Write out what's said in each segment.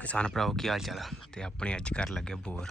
ਕਿਸਾਨ ਭਰਾਓ, ਕੀ ਹਾਲ ਚਾਲ ਆ? ਤੇ ਆਪਣੇ ਅੱਜ ਘਰ ਲੱਗੇ ਬੋਰ,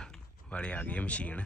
ਵਾਲੇ ਆ ਗਏ ਮਸ਼ੀਨ।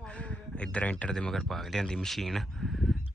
ਇੱਧਰ ਇੰਟਰ ਦੇ ਮਗਰ ਪਾ ਕੇ ਲਿਆਂਦੀ ਮਸ਼ੀਨ,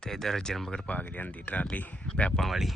ਤੇ ਇੱਧਰ ਰਜਨ ਮਗਰ ਪਾ ਕੇ ਲਿਆਂਦੀ ਟਰਾਲੀ, ਪੈਪਾਂ ਵਾਲੀ।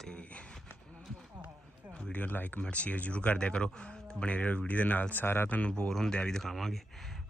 ਤੇ ਵੀਡੀਓ ਲਾਈਕ, ਕਮੈਂਟ, ਸ਼ੇਅਰ ਜ਼ਰੂਰ ਕਰ ਦਿਆ ਕਰੋ। ਤੇ ਬਣੇ ਰਹੋ ਵੀਡੀਓ ਦੇ ਨਾਲ। ਸਾਰਾ ਤੁਹਾਨੂੰ ਬੋਰ ਹੁੰਦਿਆਂ ਵੀ ਦਿਖਾਵਾਂਗੇ।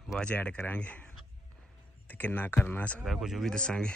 ਬਾਅਦ ਚ ਐਡ ਕਰਾਂਗੇ। ਤੇ ਕਿੰਨਾ ਕਰਨਾ, ਸਾਰਾ ਕੁਝ ਉਹ ਵੀ ਦੱਸਾਂਗੇ।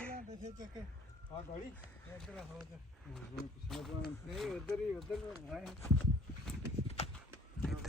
ਇੱਧਰ ਆ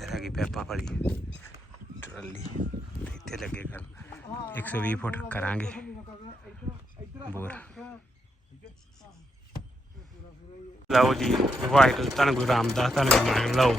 ਗਈ ਪੈਪਾਂ ਵਾਲੀ ਟਰਾਲੀ, ਇੱਥੇ ਲੱਗੇ ਕਰ 120 ਫੁੱਟ ਕਰਾਂਗੇ। ਬੋਰ। ਲਓ ਜੀ, ਵਾਹਿਗੁਰੂ, ਧੰਨ ਗੁਰੂ ਰਾਮਦਾਸ, ਧੰਨ ਗੁਰੂ ਨਾਨਕ, ਲਓ।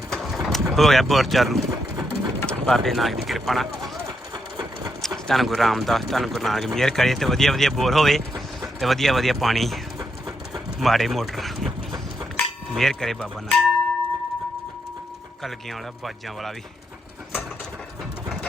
ਹੋ ਗਿਆ ਬੋਰ ਚਾਲੂ ਬਾਬੇ ਨਾਨਕ ਦੀ ਕਿਰਪਾ ਨਾਲ। ਧੰਨ ਗੁਰੂ ਰਾਮਦਾਸ, ਧੰਨ ਗੁਰੂ ਨਾਨਕ, ਮਿਹਰ ਕਰੇ ਤੇ ਵਧੀਆ ਵਧੀਆ ਬੋਰ ਹੋਵੇ ਤੇ ਵਧੀਆ ਵਧੀਆ ਪਾਣੀ, ਮਾੜੇ ਮੋਟਰ। ਮਿਹਰ ਕਰੇ ਬਾਬਾ ਨਾਨਕ। ਕਲਗੀਆਂ ਵਾਲਾ, ਬਾਜਾਂ ਵਾਲਾ ਵੀ।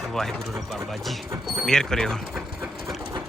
ਵਾਹਿਗੁਰੂ ਰੱਬ ਬਾਬਾ ਜੀ, ਮਿਹਰ ਕਰਿਓ।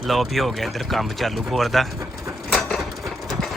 ਲਓ ਵੀ ਹੋ ਗਿਆ ਇੱਧਰ ਕੰਮ ਚਾਲੂ ਬੋਰ ਦਾ।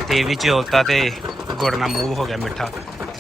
ਤੇ ਵੀ ਚੌਲਤਾ ਤੇ ਗੁੜ ਨਾਲ ਮੂੰਹ ਹੋ ਗਿਆ ਮਿੱਠਾ।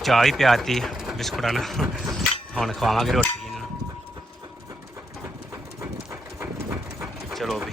ਚਾਹ ਵੀ ਪਿਆਤੀ, ਬਿਸਕੁਟਾਂ ਨਾਲ। ਹੁਣ ਖਵਾਵਾਂਗੇ ਰੋਟੀ ਚਲੋ ਵੀ,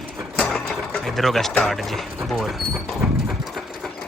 ਇੱਧਰ ਹੋ ਗਿਆ ਸਟਾਰਟ ਜੀ, ਬੋਰ।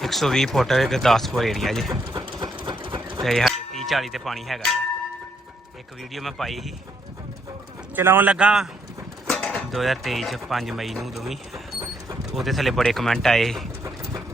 120 ਫੁੱਟ, ਇੱਕ 10 ਫੁੱਟ ਏਰੀਆ ਜੀ। ਤੇ ਇਹ 30 40 ਤੇ ਪਾਣੀ ਹੈਗਾ। ਇੱਕ ਵੀਡੀਓ ਮੈਂ ਪਾਈ ਸੀ। ਚਲਾਉਣ ਲੱਗਾ। 2023 ਚ 5 ਮਈ ਨੂੰ ਦੋਵੇਂ। ਤੇ ਉਹਦੇ ਥੱਲੇ ਬੜੇ ਕਮੈਂਟ ਆਏ।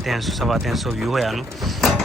300 ਸਵਾ 300 ਵਿਊ ਹੋਇਆ ਨੂੰ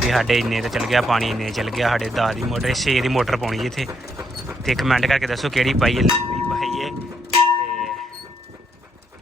ਵੀ ਸਾਡੇ ਇੰਨੇ ਤੇ ਚਲ ਗਿਆ, ਪਾਣੀ ਇੰਨੇ ਚਲ ਗਿਆ, ਸਾਡੇ 10 ਦੀ ਮੋਟਰ 6 ਦੀ ਮੋਟਰ ਪਾਉਣੀ ਜੀ ਇੱਥੇ। ਤੇ ਕਮੈਂਟ ਕਰਕੇ ਦੱਸੋ ਕਿਹੜੀ ਪਾਈਏ ਲੰਬੀ ਪਾਈਏ ਤੇ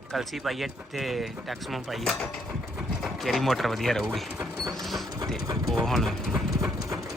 ਕਲਸੀ ਪਾਈਏ ਤੇ ਟੈਕਸਮੋ ਪਾਈਏ ਕਿਹੜੀ ਮੋਟਰ ਵਧੀਆ ਰਹੂਗੀ। ਤੇ ਉਹ ਹੁਣ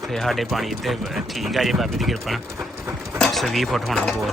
ਤੇ ਸਾਡੇ ਪਾਣੀ ਇੱਥੇ ਠੀਕ ਆ ਜੇ ਬਾਬੇ ਦੀ ਕਿਰਪਾ ਨਾਲ। 120 ਫੁੱਟ ਹੋਣਾ ਬੋਰ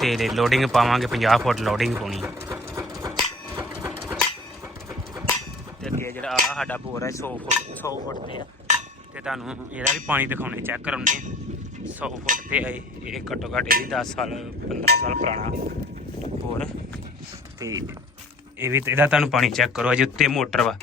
ਤੇ ਲੋਡਿੰਗ ਪਾਵਾਂਗੇ 50 ਫੁੱਟ ਲੋਡਿੰਗ ਪਾਉਣੀ ਤੇ ਅੱਗੇ ਜਿਹੜਾ ਆ ਸਾਡਾ ਬੋਰ ਹੈ 100 ਫੁੱਟ 100 ਫੁੱਟ ਤੇ ਆ। ਤੇ ਤੁਹਾਨੂੰ ਇਹਦਾ ਵੀ ਪਾਣੀ ਦਿਖਾਉਣੇ ਚੈੱਕ ਕਰਾਉਣੇ। 100 ਫੁੱਟ ਤੇ ਆ ਇਹ। ਇਹ ਘੱਟੋ ਘੱਟ ਇਹ 10 ਸਾਲ 15 ਸਾਲ ਪੁਰਾਣਾ ਬੋਰ। ਤੇ ਇਹ ਵੀ ਇਹਦਾ ਤੁਹਾਨੂੰ ਪਾਣੀ ਚੈੱਕ ਕਰੋ ਅਜੇ ਉੱਤੇ ਮੋਟਰ ਵਾ।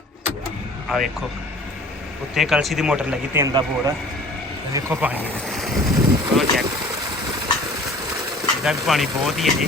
ਆ ਵੇਖੋ, ਉੱਤੇ ਕਲਸੀ ਦੀ ਮੋਟਰ ਲੱਗੀ, ਤਿੰਨ ਦਾ ਬੋਰ ਆ। ਦੇਖੋ ਪਾਣੀ। ਇਹਦਾ ਚੈੱਕ ਇਹਦਾ ਵੀ ਪਾਣੀ ਬਹੁਤ ਹੀ ਹੈ ਜੀ।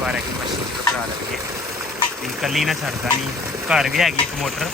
ਪਰ ਹੈ ਕਿ ਮਸ਼ੀਨ ਚ ਘਬਰਾ ਲੱਗੀ ਹੈ ਵੀ ਕੱਲੀ ਨਾ ਛੱਡਦਾ ਨਹੀਂ ਘਰ ਵੀ ਹੈਗੀ ਇੱਕ ਮੋਟਰ।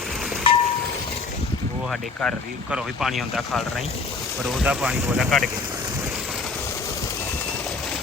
ਉਹ ਸਾਡੇ ਘਰ ਵੀ ਘਰੋਂ ਵੀ ਪਾਣੀ ਆਉਂਦਾ ਖਾਲ ਰਾਹੀਂ। ਪਰ ਉਹਦਾ ਪਾਣੀ ਉਹਦਾ ਘਟ ਗਿਆ।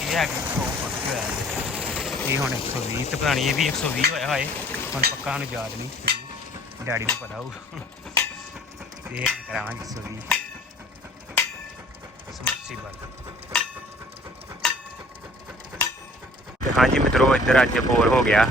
ਇਹ ਹੈਗੀ 100 ਫੁੱਟ ਹੋਇਆ ਇਹ ਹੁਣ 120 ਤੇ ਪੁਰਾਣੀ ਇਹ ਵੀ 120 ਹੋਇਆ ਹੋਏ। ਹੁਣ ਪੱਕਾ ਸਾਨੂੰ ਯਾਦ ਨਹੀਂ ਡੈਡੀ ਨੂੰ ਪਤਾ ਹੋਊ। ਇਹ ਕਰਾਵਾਂਗੇ 120 ਸਮਰਸੀਬਲ ਤੇ ਹਾਂਜੀ ਮਿੱਤਰੋ, ਇੱਧਰ ਅੱਜ ਬੋਰ ਹੋ ਗਿਆ।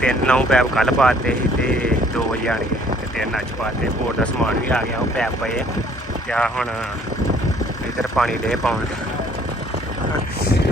ਤਿੰਨ ਨੌ ਪੈਪ ਕੱਲ ਪਾਤੇ ਸੀ ਤੇ 2 ਵਜੇ ਆਣਗੇ ਤੇ ਤਿੰਨ ਅੱਜ ਪਾਤੇ। ਬੋਰ ਦਾ ਸਮਾਨ ਵੀ ਆ ਗਿਆ, ਉਹ ਪੈਪ ਪਏ ਆ। ਤੇ ਆ ਹੁਣ ਇੱਧਰ ਪਾਣੀ ਦੇ ਪਾਉਣ।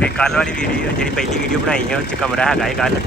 ਤੇ ਕੱਲ ਵਾਲੀ ਵੀਡੀਓ ਜਿਹੜੀ ਪਹਿਲੀ ਵੀਡੀਓ ਬਣਾਈ ਹੈ ਉਹ ਚ ਕਮਰਾ ਹੈਗਾ ਹੈ ਕੱਲ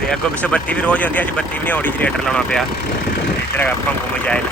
ਤੇ ਅੱਗੋਂ ਪਿੱਛੇ ਬੱਤੀ ਵੀ ਰੋਜ਼ ਆਉਂਦੀ ਅੱਜ ਬੱਤੀ ਵੀ ਨਹੀਂ ਆਉਣੀ, ਜਨਰੇਟਰ ਲਾਉਣਾ ਪਿਆ। ਇੱਧਰ ਹੈਗਾ ਭੰਗੂ ਜਾਏ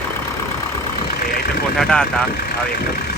ਤੇ ਇੱਧਰ ਕੋਠਾ ਢਾਤਾ ਆ ਵੇਖ।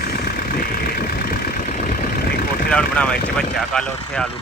ਇਹ ਦਾ ਹੁਣ ਬਣਾਵਾਂ ਇੱਥੇ, ਬੱਚਾ ਕੱਲ ਉੱਥੇ ਆਲੂ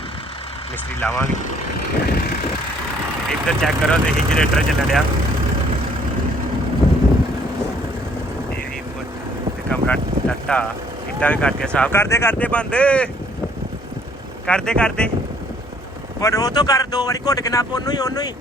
ਮਿਸਤਰੀ ਲਾਵਾਂਗੇ। ਇੱਧਰ ਚੈੱਕ ਕਰੋ ਤੇ ਜਨਰੇਟਰ ਚੱਲਣ ਡਿਆ। ਕਮਰਾ ਟੱਟਾ ਇੱਦਾਂ ਵੀ ਕਰਕੇ ਸਾਫ਼ ਕਰਦੇ ਕਰਦੇ ਬੰਦ। ਕਰਦੇ ਕਰਦੇ। ਪਰ ਉਹ ਤੋਂ ਕਰ, ਦੋ ਵਾਰੀ ਘੁੱਟ ਕੇ ਨਾਪ, ਉਹਨੂੰ ਹੀ ਉਹਨੂੰ ਹੀ।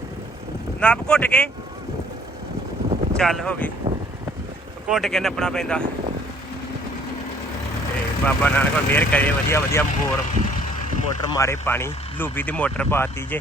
ਨਾਪ ਘੁੱਟ ਕੇ। ਚੱਲ ਹੋ ਗਈ। ਘੁੱਟ ਕੇ ਨੱਪਣਾ ਪੈਂਦਾ। ਬਾਬਾ ਨਾਨਕ ਮਿਹਰ ਕਰੇ, ਵਧੀਆ ਵਧੀਆ ਬੋਰ ਮੋਟਰ ਮਾਰੇ ਪਾਣੀ। ਲੂਬੀ ਦੀ ਮੋਟਰ ਪਾਤੀ ਜੇ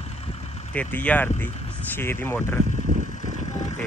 33000 ਦੀ 6 ਦੀ ਮੋਟਰ। ਤੇ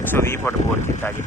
120 ਫੁੱਟ ਬੋਰ ਕੀਤਾ ਜੀ।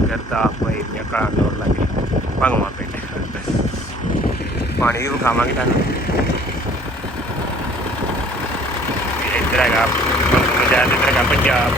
ਗਰਦਾ ਹੋਏ ਜਾਂ ਕਾਂ ਲੋੜ ਲੱਗੇ ਭੰਗਵਾ ਪਿੰਡ। ਪਾਣੀ ਵੀ ਵਿਖਾਵਾਂਗੇ ਤੁਹਾਨੂੰ। ਇੱਧਰ ਹੈਗਾ, ਪੰਜਾਬ, ਇੱਧਰ ਹੈਗਾ ਪੰਜਾਬ।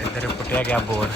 ਇੱਧਰ ਪੁੱਟਿਆ ਗਿਆ ਬੋਰ।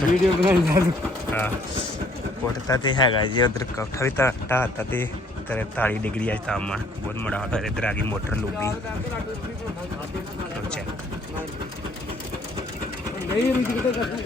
ਵੀਡੀਓ ਬਣਾਈ ਜਾ ਹਾਂ। ਪੁੱਟਤਾ ਤੇ ਹੈਗਾ ਜੀ ਉਧਰ ਕੋਠਾ ਵੀ ਤਾਂ ਢਾਤਾ ਤੇ 43 ਡਿਗਰੀ ਅੱਜ ਤਾਪਮਾਨ ਬਹੁਤ ਮਾੜਾ ਹਾਲ ਹੈ ਇੱਧਰ ਆ ਗਈ ਮੋਟਰ ਲੂਬੀ। ਚੈੱਕ ਨਹੀਂ ਕਸਮ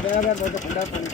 ਕਰਾਣਾ ਬਹੁਤ ਠੰਡਾ ਪਾਣੀ।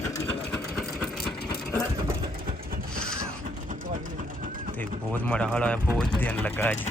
ਤੇ ਬਹੁਤ ਮਾੜਾ ਹਾਲ ਬਹੁਤ ਦਿਨ ਲੱਗਾ ਅੱਜ।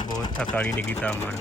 ਬਹੁਤ ਤਕਾਲੀ ਡਿੱਗੀ ਤਾਪਮਾਨ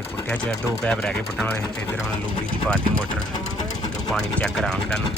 ਤੇ ਪੁੱਟਿਆ ਚ ਦੋ ਪੈਪ ਰਹਿ ਗਏ ਪੁੱਟਣ ਵਾਲੇ, ਤੇ ਇੱਧਰ ਹੁਣ ਲੂਬੀ ਦੀ ਪਾਤੀ ਮੋਟਰ, ਤੇ ਉਹ ਪਾਣੀ ਵੀ ਚੈੱਕ ਕਰਾਂਗੇ ਤੁਹਾਨੂੰ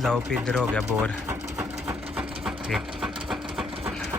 ਲਓ ਵੀ ਇੱਧਰ ਹੋ ਗਿਆ ਬੋਰ। ਤੇ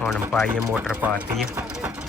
ਹੁਣ ਪਾਈ ਮੋਟਰ ਪਾਤੀ ਹੈ।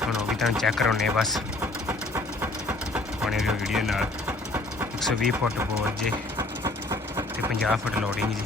ਹੁਣ ਉਹ ਵੀ ਤੁਹਾਨੂੰ ਚੈੱਕ ਕਰਾਉਣੇ ਬਸ। ਬਣੇ ਰਹੋ ਵੀਡੀਓ ਨਾਲ 120 ਫੁੱਟ ਬੋਰ ਜੇ, ਤੇ 50 ਫੁੱਟ ਲੋਡਿੰਗ ਜੀ,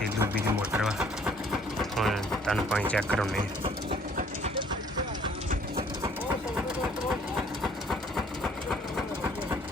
ਤੇ ਲੂਬੀ ਦੀ ਮੋਟਰ ਵਾ। ਹੁਣ ਤੁਹਾਨੂੰ ਪਾਣੀ ਚੈੱਕ ਕਰਾਉਣੇ ਆ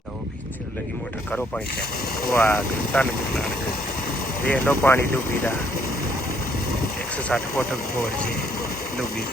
ਲਓ ਵੀ ਚੱਲ ਲੱਗੀ ਮੋਟਰ ਕਰੋ ਪਾਣੀ ਚੈੱਕ ਵਾਹ ਧੰਨ ਗੁਰੂ ਨਾਨਕ ਦੇਖ ਲਓ ਪਾਣੀ ਲੂਬੀ ਦਾ। 160 ਫੁੱਟ ਬੋਰ ਜੀ ਲੂਬੀ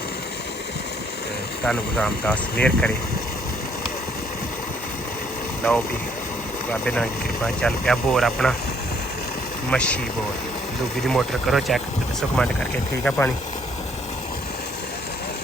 ਧੰਨ ਗੁਰੂ ਰਾਮਦਾਸ, ਮਿਹਰ ਕਰੇ। ਲਓ ਵੀ ਬਾਬੇ ਨਾਲ ਕਿਰਪਾ ਚੱਲ ਪਿਆ ਬੋਰ ਆਪਣਾ। ਮੱਛੀ ਬੋਰ। ਡੁੱਬੀ ਦੀ ਮੋਟਰ ਕਰੋ ਚੈੱਕ ਤੇ ਦੱਸੋ ਕਮੈਂਟ ਕਰਕੇ ਠੀਕ ਆ ਪਾਣੀ?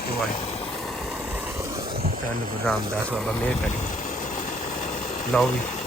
ਵਾਹਿਗੁਰੂ। ਧੰਨ ਗੁਰੂ ਰਾਮਦਾਸ ਬਾਬਾ, ਮਿਹਰ ਕਰੇ। ਲਓ ਵੀ